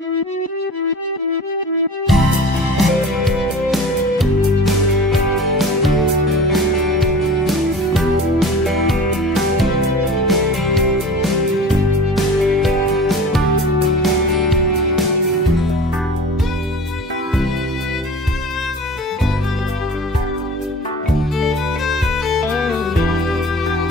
Mm-hmm.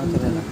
Alhamdulillah.